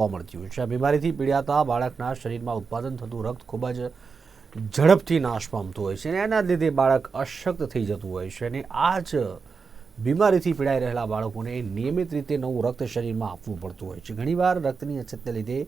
હોય છે. આ બીમારીથી પીડાતા બાળકના શરીરમાં ઉત્પાદન થતું રક્ત ખૂબ જ ઝડપથી નાશ પામતું હોય છે અને એના લીધે બાળક અશક્ત થઈ જતું હોય છે અને આ જ બીમારીથી પીડાઈ રહેલા બાળકોને નિયમિત રીતે નવું રક્ત શરીરમાં આપવું પડતું હોય છે. ઘણીવાર રક્તની અછતને લીધે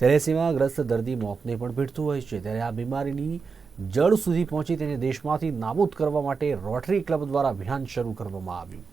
થેલેસીમાં ગ્રસ્ત દર્દી મોતને પણ ભેટતું હોય છે. ત્યારે આ બીમારીની જડ સુધી પહોંચી તેને દેશમાંથી નાબૂદ કરવા માટે રોટરી ક્લબ દ્વારા અભિયાન શરૂ કરવામાં આવ્યું.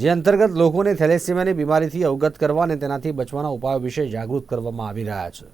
જે અંતર્ગત લોકોને થેલેસેમિયાની બીમારીથી અવગત કરવા અને તેનાથી બચવાના ઉપાયો વિશે જાગૃત કરવામાં આવી રહ્યા છે.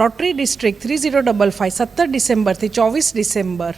Rotary district three zero double five, સત્તર ડિસેમ્બરથી ચોવીસ ડિસેમ્બર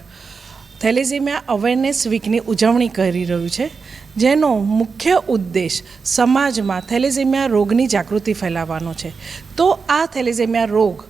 થેલેઝેમિયા અવેરનેસ વીકની ઉજવણી કરી રહ્યું છે, જેનો મુખ્ય ઉદ્દેશ સમાજમાં થેલેઝેમિયા રોગની જાગૃતિ ફેલાવવાનો છે. તો આ થેલેઝેમિયા રોગ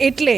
એટલે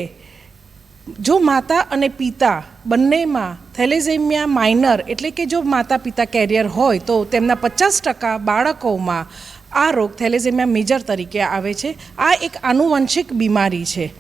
જો માતા અને પિતા બંનેમાં થેલેઝેમિયા માઇનર એટલે કે જો માતા પિતા કેરિયર હોય તો તેમના પચાસ ટકા બાળકોમાં આ રોગ થેલેઝેમિયા મેજર તરીકે આવે છે. આ એક આનુવંશિક બીમારી છે.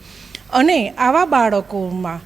અને આવા બાળકોમાં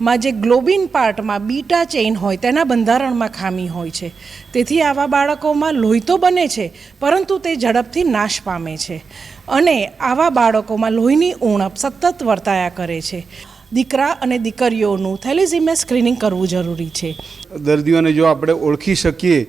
હિમોગ્લોબિનમાં જે ગ્લોબિન પાર્ટમાં બીટા ચેઇન હોય તેના બંધારણમાં ખામી હોય છે. તેથી આવા બાળકોમાં લોહી તો બને છે, પરંતુ તે ઝડપથી નાશ પામે છે. અને આવા બાળકોમાં લોહીની ઉણપ સતત વર્તાયા કરે છે. દીકરા અને દીકરીઓનું થેલેઝેમિયા સ્ક્રીનિંગ કરવું જરૂરી છે. દર્દીઓને જો આપણે ઓળખી શકીએ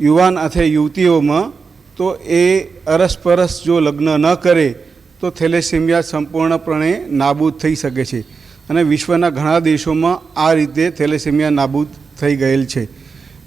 યુવાન અથવા યુવતીઓમાં, તો એ અરસપરસ જો લગ્ન ન કરે, તો થેલેસેમિયા સંપૂર્ણપણે નાબૂદ થઈ શકે છે. અને વિશ્વના ઘણા દેશોમાં આ રીતે થેલેસેમિયા નાબૂદ થઈ ગયેલ છે.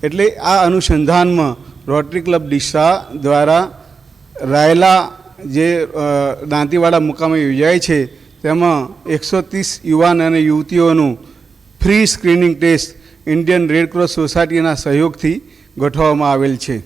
એટલે આ અનુસંધાનમાં રોટરી ક્લબ ડીસા દ્વારા રાયલા જે દાંતીવાડા મુકામે યોજાય છે, તેમાં એકસો ત્રીસ યુવાન અને યુવતીઓનું free screening test Indian red cross સોસાયટીના સહયોગથી ગોઠવવામાં આવેલ છે.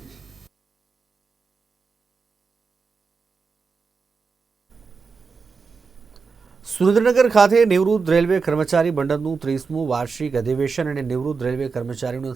સુરેન્દ્રનગર ખાતે નિવૃત્ત રેલવે કર્મચારી મંડળનું ત્રીસમું વાર્ષિક અધિવેશન અને નિવૃત્ત રેલવે કર્મચારીઓનું